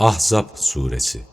Ahzab Suresi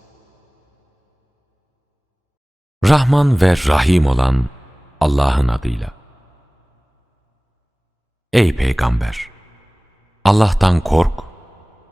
Rahman ve Rahim olan Allah'ın adıyla. Ey Peygamber! Allah'tan kork,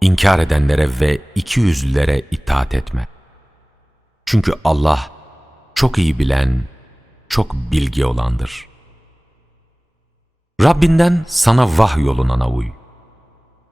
inkar edenlere ve ikiyüzlülere itaat etme. Çünkü Allah çok iyi bilen, çok bilgi olandır. Rabbinden sana vah yolunana uy.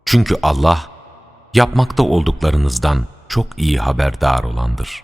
Çünkü Allah, yapmakta olduklarınızdan çok iyi haberdar olandır.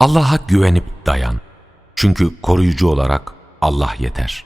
Allah'a güvenip dayan. Çünkü koruyucu olarak Allah yeter.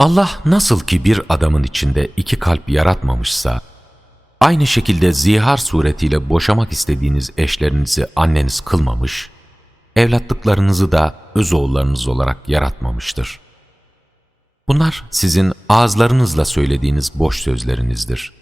Allah nasıl ki bir adamın içinde iki kalp yaratmamışsa, aynı şekilde zihar suretiyle boşamak istediğiniz eşlerinizi anneniz kılmamış, evlatlıklarınızı da öz oğullarınız olarak yaratmamıştır. Bunlar sizin ağızlarınızla söylediğiniz boş sözlerinizdir.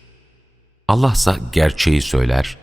Allah ise gerçeği söyler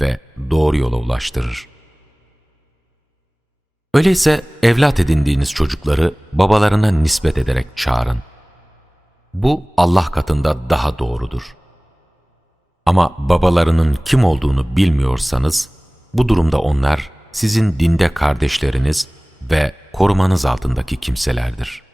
ve doğru yola ulaştırır. Öyleyse evlat edindiğiniz çocukları babalarına nispet ederek çağırın. Bu Allah katında daha doğrudur. Ama babalarının kim olduğunu bilmiyorsanız, bu durumda onlar sizin dinde kardeşleriniz ve korumanız altındaki kimselerdir.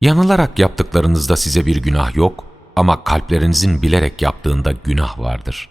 Yanılarak yaptıklarınızda size bir günah yok ama kalplerinizin bilerek yaptığında günah vardır.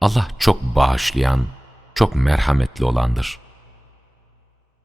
Allah çok bağışlayan, çok merhametli olandır.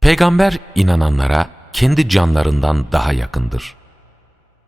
Peygamber inananlara kendi canlarından daha yakındır.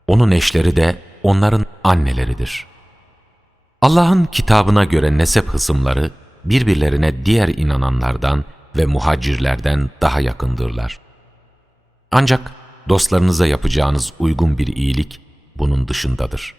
Onun eşleri de onların anneleridir. Allah'ın kitabına göre nesep hısımları birbirlerine diğer inananlardan ve muhacirlerden daha yakındırlar. Ancak dostlarınıza yapacağınız uygun bir iyilik bunun dışındadır.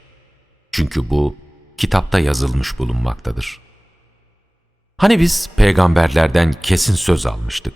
Çünkü bu kitapta yazılmış bulunmaktadır. Hani biz peygamberlerden kesin söz almıştık.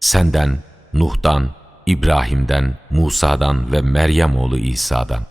Senden, Nuh'dan, İbrahim'den, Musa'dan ve Meryem oğlu İsa'dan.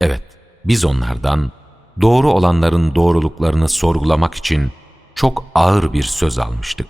Evet, biz onlardan doğru olanların doğruluklarını sorgulamak için çok ağır bir söz almıştık.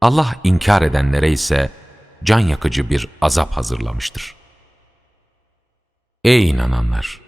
Allah inkar edenlere ise can yakıcı bir azap hazırlamıştır. Ey inananlar!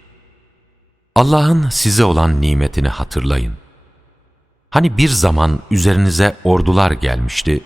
Allah'ın size olan nimetini hatırlayın. Hani bir zaman üzerinize ordular gelmişti,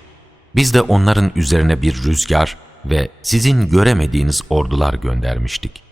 biz de onların üzerine bir rüzgar ve sizin göremediğiniz ordular göndermiştik.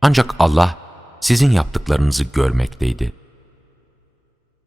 Ancak Allah sizin yaptıklarınızı görmekteydi.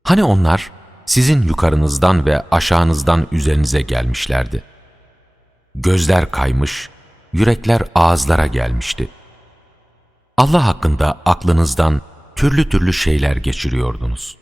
Hani onlar sizin yukarınızdan ve aşağınızdan üzerinize gelmişlerdi. Gözler kaymış, yürekler ağızlara gelmişti. Allah hakkında aklınızdan türlü türlü şeyler geçiriyordunuz.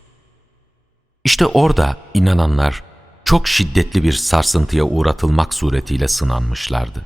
İşte orada inananlar çok şiddetli bir sarsıntıya uğratılmak suretiyle sınanmışlardı.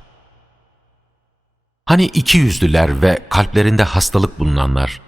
Hani iki yüzlüler ve kalplerinde hastalık bulunanlar,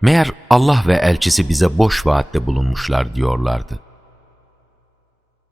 meğer Allah ve elçisi bize boş vaatte bulunmuşlar diyorlardı.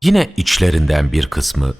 Yine içlerinden bir kısmı,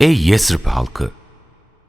ey Yesrib halkı,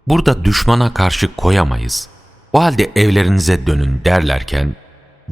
burada düşmana karşı koyamayız, o halde evlerinize dönün derlerken,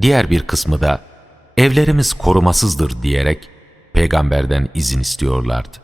diğer bir kısmı da, evlerimiz korumasızdır diyerek, peygamberden izin istiyorlardı.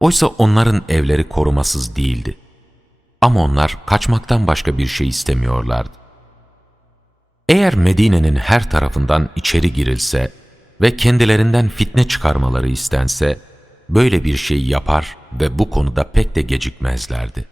Oysa onların evleri korumasız değildi. Ama onlar kaçmaktan başka bir şey istemiyorlardı. Eğer Medine'nin her tarafından içeri girilse ve kendilerinden fitne çıkarmaları istense, böyle bir şey yapar ve bu konuda pek de gecikmezlerdi.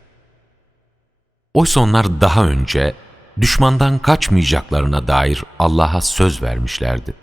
Oysa onlar daha önce düşmandan kaçmayacaklarına dair Allah'a söz vermişlerdi.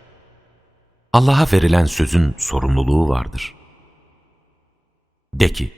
Allah'a verilen sözün sorumluluğu vardır. De ki,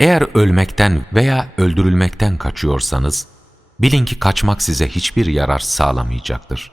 eğer ölmekten veya öldürülmekten kaçıyorsanız, bilin ki kaçmak size hiçbir yarar sağlamayacaktır.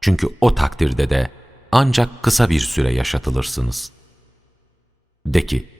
Çünkü o takdirde de ancak kısa bir süre yaşatılırsınız. De ki,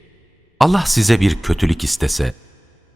Allah size bir kötülük istese,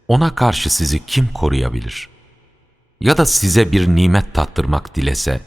ona karşı sizi kim koruyabilir? Ya da size bir nimet tattırmak dilese,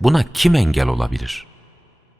buna kim engel olabilir?''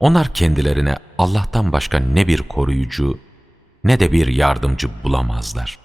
Onlar kendilerine Allah'tan başka ne bir koruyucu ne de bir yardımcı bulamazlar.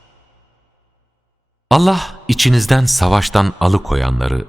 Allah içinizden savaştan alıkoyanları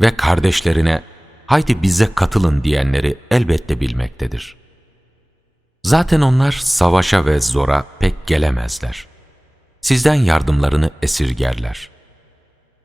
ve kardeşlerine haydi bize katılın diyenleri elbette bilmektedir. Zaten onlar savaşa ve zora pek gelemezler. Sizden yardımlarını esirgerler.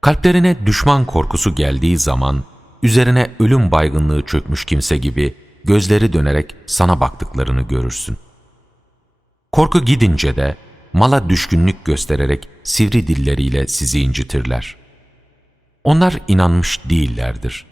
Kalplerine düşman korkusu geldiği zaman üzerine ölüm baygınlığı çökmüş kimse gibi gözleri dönerek sana baktıklarını görürsün. Korku gidince de mala düşkünlük göstererek sivri dilleriyle sizi incitirler. Onlar inanmış değillerdir.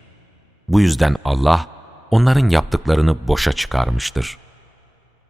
Bu yüzden Allah onların yaptıklarını boşa çıkarmıştır.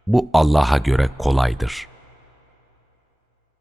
Bu Allah'a göre kolaydır.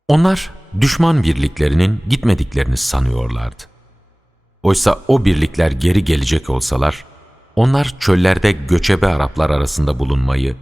Onlar düşman birliklerinin gitmediklerini sanıyorlardı. Oysa o birlikler geri gelecek olsalar, onlar çöllerde göçebe Araplar arasında bulunmayı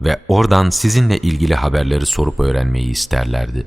ve oradan sizinle ilgili haberleri sorup öğrenmeyi isterlerdi.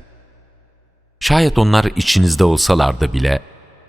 Şayet onlar içinizde olsalardı bile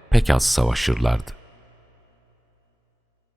pek az savaşırlardı.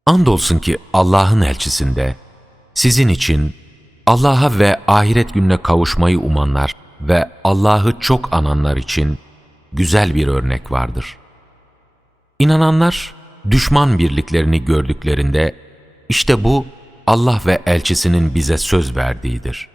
Andolsun ki Allah'ın elçisinde sizin için Allah'a ve ahiret gününe kavuşmayı umanlar ve Allah'ı çok ananlar için güzel bir örnek vardır. İnananlar düşman birliklerini gördüklerinde işte bu Allah ve elçisinin bize söz verdiğidir.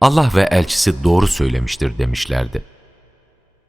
Allah ve elçisi doğru söylemiştir demişlerdi.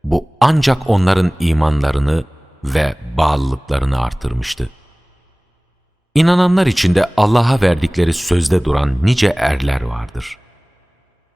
Bu ancak onların imanlarını ve bağlılıklarını artırmıştı. İnananlar içinde Allah'a verdikleri sözde duran nice erler vardır.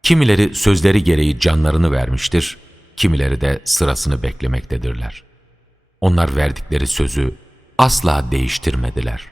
Kimileri sözleri gereği canlarını vermiştir, kimileri de sırasını beklemektedirler. Onlar verdikleri sözü asla değiştirmediler.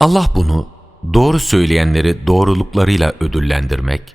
Allah bunu doğru söyleyenleri doğruluklarıyla ödüllendirmek,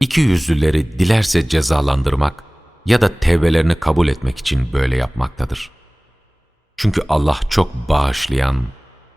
iki yüzlüleri dilerse cezalandırmak ya da tevbelerini kabul etmek için böyle yapmaktadır. Çünkü Allah çok bağışlayan,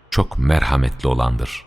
çok merhametli olandır.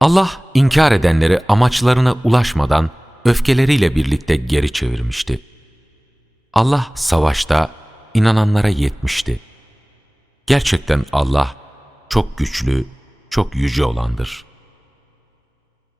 Allah inkar edenleri amaçlarına ulaşmadan öfkeleriyle birlikte geri çevirmişti. Allah savaşta inananlara yetmişti. Gerçekten Allah çok güçlü, çok yüce olandır.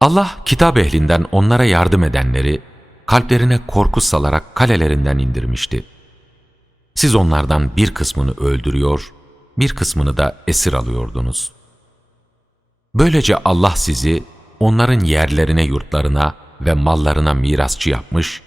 Allah kitap ehlinden onlara yardım edenleri kalplerine korku salarak kalelerinden indirmişti. Siz onlardan bir kısmını öldürüyor, bir kısmını da esir alıyordunuz. Böylece Allah sizi onların yerlerine, yurtlarına ve mallarına mirasçı yapmış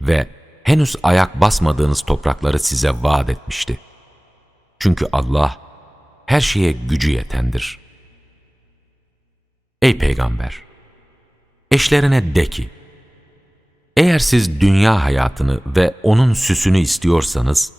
ve henüz ayak basmadığınız toprakları size vaat etmişti. Çünkü Allah her şeye gücü yetendir. Ey Peygamber! Eşlerine de ki, eğer siz dünya hayatını ve onun süsünü istiyorsanız,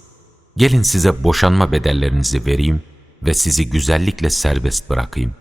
gelin size boşanma bedellerinizi vereyim ve sizi güzellikle serbest bırakayım.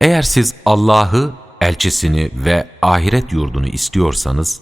Eğer siz Allah'ı, elçisini ve ahiret yurdunu istiyorsanız,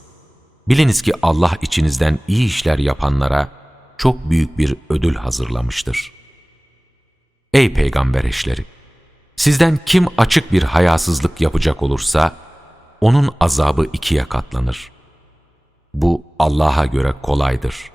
biliniz ki Allah içinizden iyi işler yapanlara çok büyük bir ödül hazırlamıştır. Ey peygamber eşleri! Sizden kim açık bir hayasızlık yapacak olursa, onun azabı ikiye katlanır. Bu Allah'a göre kolaydır.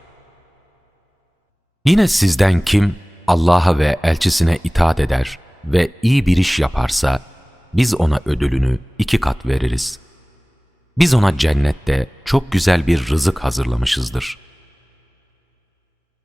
Yine sizden kim Allah'a ve elçisine itaat eder ve iyi bir iş yaparsa, biz ona ödülünü iki kat veririz. Biz ona cennette çok güzel bir rızık hazırlamışızdır.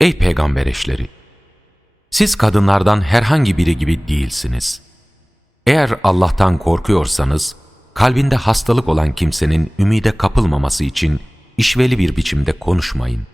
Ey peygamber eşleri! Siz kadınlardan herhangi biri gibi değilsiniz. Eğer Allah'tan korkuyorsanız, kalbinde hastalık olan kimsenin ümide kapılmaması için işveli bir biçimde konuşmayın.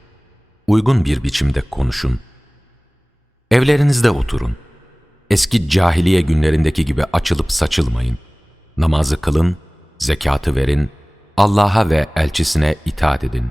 Uygun bir biçimde konuşun. Evlerinizde oturun. Eski cahiliye günlerindeki gibi açılıp saçılmayın. Namazı kılın, zekatı verin, Allah'a ve elçisine itaat edin.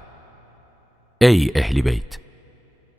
Ey ehli beyt!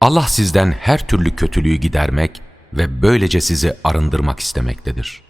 Allah sizden her türlü kötülüğü gidermek ve böylece sizi arındırmak istemektedir.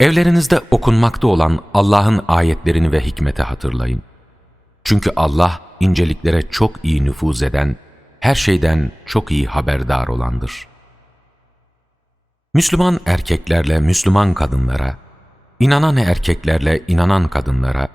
Evlerinizde okunmakta olan Allah'ın ayetlerini ve hikmeti hatırlayın. Çünkü Allah inceliklere çok iyi nüfuz eden, her şeyden çok iyi haberdar olandır. Müslüman erkeklerle Müslüman kadınlara, inanan erkeklerle inanan kadınlara,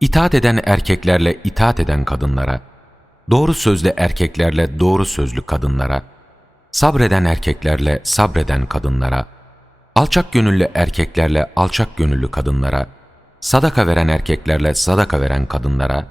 itaat eden erkeklerle itaat eden kadınlara, doğru sözlü erkeklerle doğru sözlü kadınlara, sabreden erkeklerle sabreden kadınlara, alçak gönüllü erkeklerle alçak gönüllü kadınlara, sadaka veren erkeklerle sadaka veren kadınlara,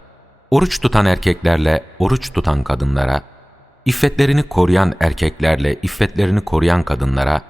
oruç tutan erkeklerle oruç tutan kadınlara, iffetlerini koruyan erkeklerle iffetlerini koruyan kadınlara,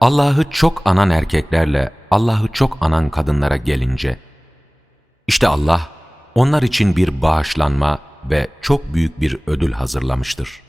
Allah'ı çok anan erkeklerle Allah'ı çok anan kadınlara gelince, işte Allah onlar için bir bağışlanma ve çok büyük bir ödül hazırlamıştır.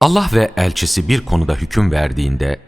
Allah ve elçisi bir konuda hüküm verdiğinde,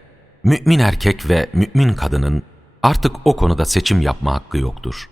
mümin erkek ve mümin kadının artık o konuda seçim yapma hakkı yoktur.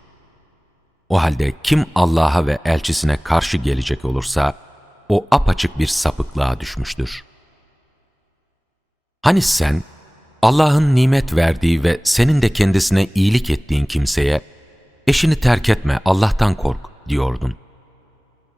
O halde kim Allah'a ve elçisine karşı gelecek olursa, o apaçık bir sapıklığa düşmüştür. Hani sen, Allah'ın nimet verdiği ve senin de kendisine iyilik ettiğin kimseye, eşini terk etme, Allah'tan kork diyordun.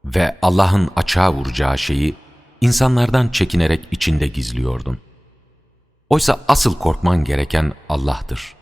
Ve Allah'ın açığa vuracağı şeyi, insanlardan çekinerek içinde gizliyordun. Oysa asıl korkman gereken Allah'tır.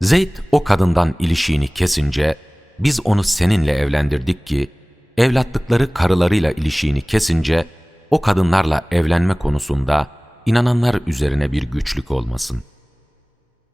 Zeyd o kadından ilişiğini kesince, biz onu seninle evlendirdik ki, evlatlıkları karılarıyla ilişiğini kesince, o kadınlarla evlenme konusunda inananlar üzerine bir güçlük olmasın.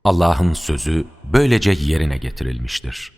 Allah'ın sözü böylece yerine getirilmiştir.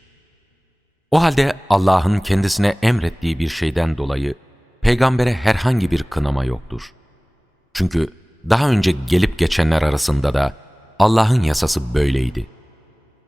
O halde Allah'ın kendisine emrettiği bir şeyden dolayı, peygambere herhangi bir kınama yoktur. Çünkü daha önce gelip geçenler arasında da Allah'ın yasası böyleydi.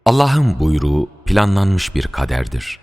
Allah'ın buyruğu planlanmış bir kaderdir.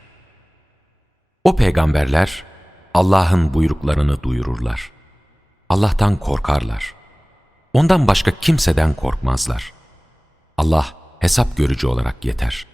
O peygamberler Allah'ın buyruklarını duyururlar. Allah'tan korkarlar. Ondan başka kimseden korkmazlar. Allah hesap görücü olarak yeter.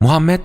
Muhammed,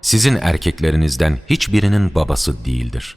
sizin erkeklerinizden hiçbirinin babası değildir.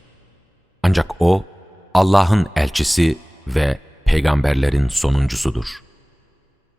Ancak o, Allah'ın elçisi ve peygamberlerin sonuncusudur.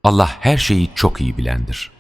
Allah her şeyi çok iyi bilendir.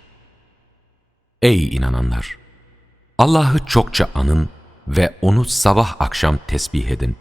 Ey inananlar! Allah'ı çokça anın ve O'nu sabah akşam tesbih edin.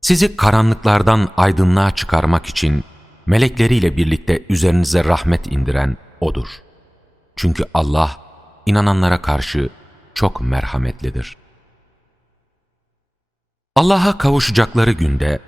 Sizi karanlıklardan aydınlığa çıkarmak için melekleriyle birlikte üzerinize rahmet indiren O'dur. Çünkü Allah inananlara karşı çok merhametlidir. Allah'a kavuşacakları günde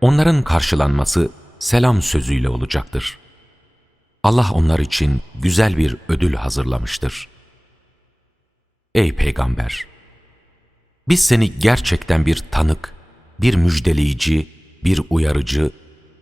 onların karşılanması selam sözüyle olacaktır. Allah onlar için güzel bir ödül hazırlamıştır. Ey Peygamber! Biz seni gerçekten bir tanık, bir müjdeleyici, bir uyarıcı,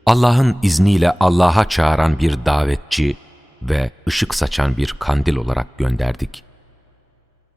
Allah'ın izniyle Allah'a çağıran bir davetçi ve ışık saçan bir kandil olarak gönderdik.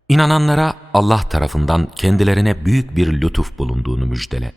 İnananlara Allah tarafından kendilerine büyük bir lütuf bulunduğunu müjdele.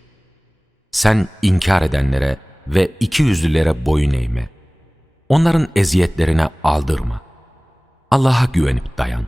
Sen inkar edenlere ve iki yüzlülere boyun eğme. Onların eziyetlerine aldırma. Allah'a güvenip dayan.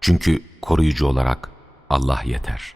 Çünkü koruyucu olarak Allah yeter.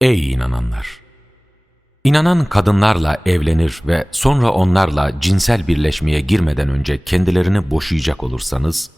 Ey inananlar! İnanan kadınlarla evlenir ve sonra onlarla cinsel birleşmeye girmeden önce kendilerini boşayacak olursanız,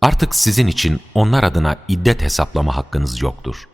artık sizin için onlar adına iddet hesaplama hakkınız yoktur.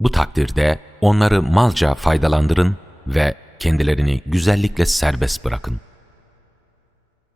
Bu takdirde onları malca faydalandırın ve kendilerini güzellikle serbest bırakın.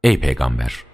Ey Peygamber!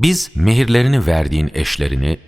Biz mehirlerini verdiğin eşlerini,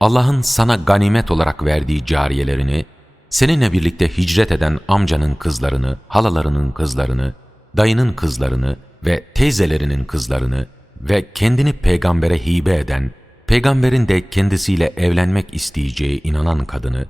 Allah'ın sana ganimet olarak verdiği cariyelerini, seninle birlikte hicret eden amcanın kızlarını, halalarının kızlarını, dayının kızlarını ve teyzelerinin kızlarını ve kendini peygambere hibe eden, peygamberin de kendisiyle evlenmek isteyeceği inanan kadını,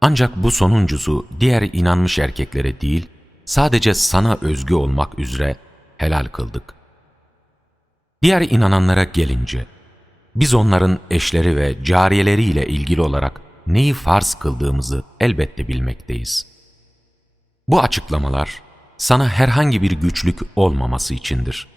ancak bu sonuncusu diğer inanmış erkeklere değil, sadece sana özgü olmak üzere helal kıldık. Diğer inananlara gelince, biz onların eşleri ve cariyeleriyle ilgili olarak neyi farz kıldığımızı elbette bilmekteyiz. Bu açıklamalar sana herhangi bir güçlük olmaması içindir.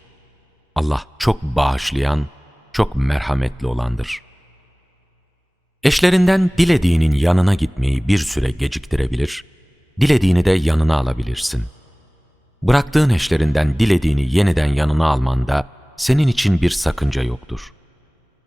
Allah çok bağışlayan, çok merhametli olandır. Eşlerinden dilediğinin yanına gitmeyi bir süre geciktirebilir, dilediğini de yanına alabilirsin. Bıraktığın eşlerinden dilediğini yeniden yanına almanda senin için bir sakınca yoktur.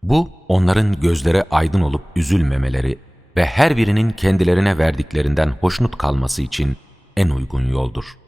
Bu, onların gözlere aydın olup üzülmemeleri ve her birinin kendilerine verdiklerinden hoşnut kalması için en uygun yoldur.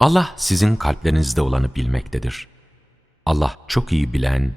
Allah sizin kalplerinizde olanı bilmektedir. Allah çok iyi bilen,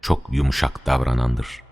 çok yumuşak davranandır.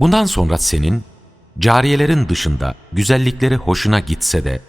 Bundan sonra senin, cariyelerin dışında güzellikleri hoşuna gitse de,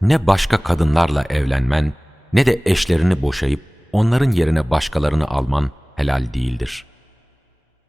ne başka kadınlarla evlenmen, ne de eşlerini boşayıp onların yerine başkalarını alman helal değildir.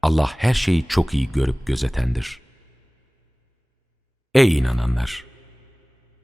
Allah her şeyi çok iyi görüp gözetendir. Ey inananlar!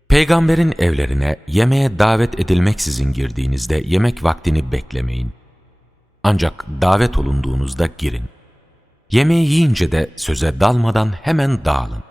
Peygamberin evlerine yemeğe davet edilmeksizin girdiğinizde yemek vaktini beklemeyin. Ancak davet olunduğunuzda girin. Yemeği yiyince de söze dalmadan hemen dağılın.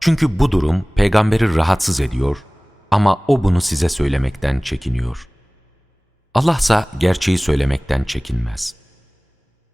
Çünkü bu durum peygamberi rahatsız ediyor ama o bunu size söylemekten çekiniyor. Allah ise gerçeği söylemekten çekinmez.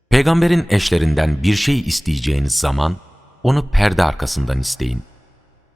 Peygamberin eşlerinden bir şey isteyeceğiniz zaman onu perde arkasından isteyin.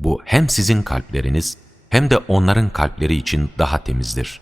Bu hem sizin kalpleriniz hem de onların kalpleri için daha temizdir.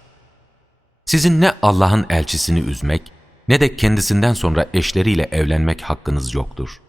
Sizin ne Allah'ın elçisini üzmek ne de kendisinden sonra eşleriyle evlenmek hakkınız yoktur.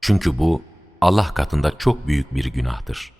Çünkü bu Allah katında çok büyük bir günahtır.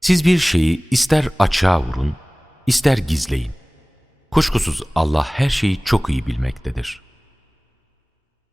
Siz bir şeyi ister açığa vurun, ister gizleyin. Kuşkusuz Allah her şeyi çok iyi bilmektedir.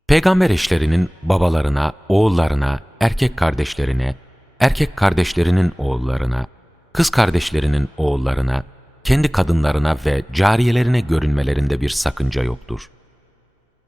Peygamber eşlerinin babalarına, oğullarına, erkek kardeşlerine, erkek kardeşlerinin oğullarına, kız kardeşlerinin oğullarına, kendi kadınlarına ve cariyelerine görünmelerinde bir sakınca yoktur.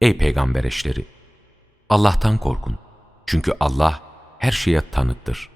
Ey peygamber eşleri! Allah'tan korkun. Çünkü Allah her şeye tanıktır.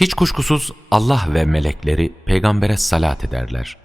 Hiç kuşkusuz Allah ve melekleri peygambere salat ederler.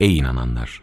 Ey inananlar!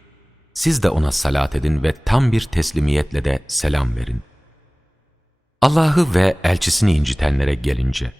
Siz de ona salat edin ve tam bir teslimiyetle de selam verin. Allah'ı ve elçisini incitenlere gelince,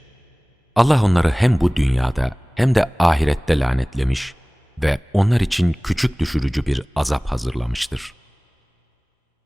Allah onları hem bu dünyada hem de ahirette lanetlemiş ve onlar için küçük düşürücü bir azap hazırlamıştır.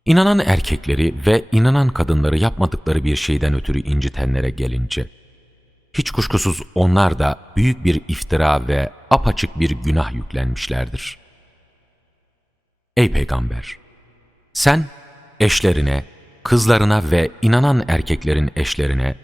İnanan erkekleri ve inanan kadınları yapmadıkları bir şeyden ötürü incitenlere gelince, hiç kuşkusuz onlar da büyük bir iftira ve apaçık bir günah yüklenmişlerdir. Ey Peygamber! Sen eşlerine, kızlarına ve inanan erkeklerin eşlerine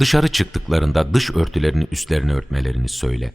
dışarı çıktıklarında dış örtülerini üstlerine örtmelerini söyle.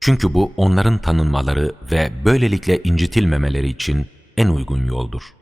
Çünkü bu onların tanınmaları ve böylelikle incitilmemeleri için en uygun yoldur.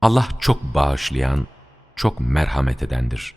Allah çok bağışlayan, çok merhamet edendir.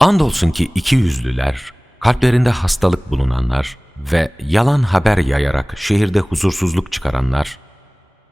Andolsun ki iki yüzlüler, kalplerinde hastalık bulunanlar ve yalan haber yayarak şehirde huzursuzluk çıkaranlar,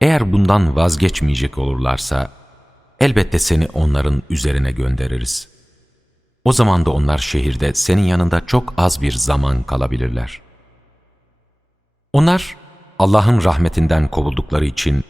eğer bundan vazgeçmeyecek olurlarsa, elbette seni onların üzerine göndeririz. O zaman da onlar şehirde senin yanında çok az bir zaman kalabilirler. Onlar, Allah'ın rahmetinden kovuldukları için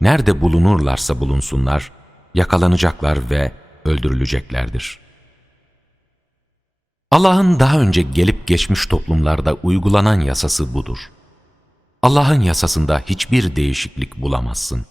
nerede bulunurlarsa bulunsunlar, yakalanacaklar ve öldürüleceklerdir. Allah'ın daha önce gelip geçmiş toplumlarda uygulanan yasası budur. Allah'ın yasasında hiçbir değişiklik bulamazsın.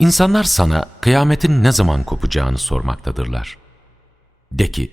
İnsanlar sana kıyametin ne zaman kopacağını sormaktadırlar. De ki,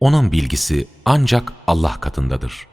onun bilgisi ancak Allah katındadır.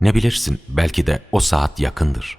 Ne bilirsin belki de o saat yakındır.''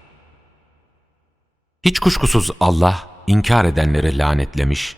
Hiç kuşkusuz Allah inkar edenleri lanetlemiş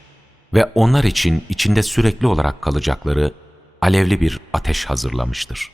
ve onlar için içinde sürekli olarak kalacakları alevli bir ateş hazırlamıştır.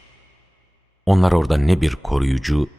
Onlar orada ne bir koruyucu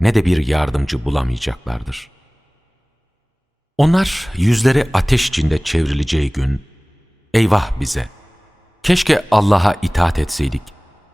ne de bir yardımcı bulamayacaklardır. Onlar yüzleri ateş içinde çevrileceği gün, eyvah bize, keşke Allah'a itaat etseydik,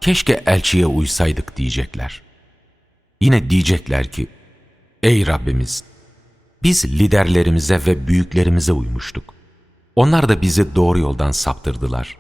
keşke elçiye uysaydık diyecekler. Yine diyecekler ki, ey Rabbimiz, biz liderlerimize ve büyüklerimize uymuştuk. Onlar da bizi doğru yoldan saptırdılar.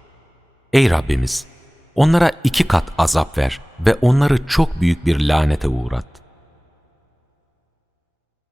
Ey Rabbimiz! Onlara iki kat azap ver ve onları çok büyük bir lanete uğrat.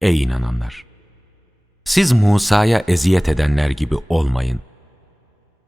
Ey inananlar! Siz Musa'ya eziyet edenler gibi olmayın.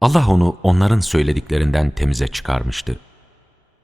Allah onu onların söylediklerinden temize çıkarmıştı.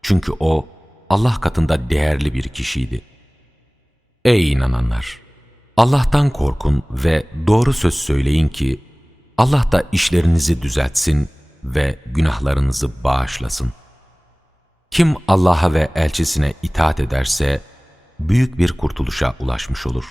Çünkü o Allah katında değerli bir kişiydi. Ey inananlar! Allah'tan korkun ve doğru söz söyleyin ki Allah da işlerinizi düzeltsin ve günahlarınızı bağışlasın. Kim Allah'a ve elçisine itaat ederse büyük bir kurtuluşa ulaşmış olur.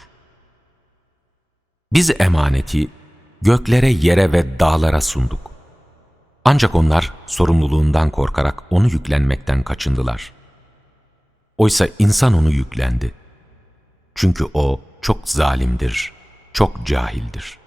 Biz emaneti göklere, yere ve dağlara sunduk. Ancak onlar sorumluluğundan korkarak onu yüklenmekten kaçındılar. Oysa insan onu yüklendi. Çünkü o çok zalimdir, çok cahildir.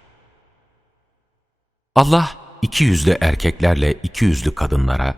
Allah iki yüzlü erkeklerle iki yüzlü kadınlara,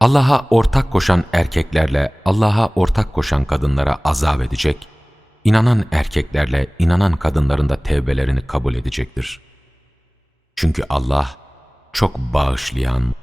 Allah'a ortak koşan erkeklerle Allah'a ortak koşan kadınlara azap edecek, inanan erkeklerle inanan kadınların da tevbelerini kabul edecektir. Çünkü Allah çok bağışlayan,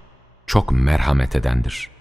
çok merhamet edendir.''